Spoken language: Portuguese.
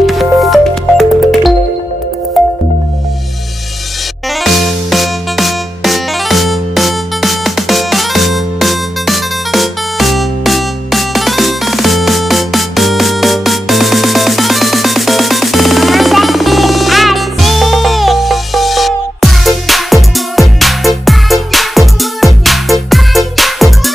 Música